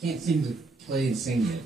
can't seem to play and sing yet.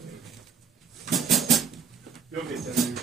You'll get there.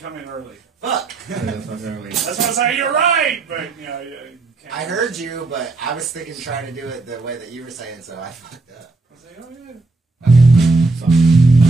come in early. Fuck. that's what I'm saying. You're right, but you know. You I heard you, but I was thinking trying to do it the way that you were saying, so I fucked up. I was like, oh yeah. Okay. Sorry.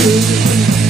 see.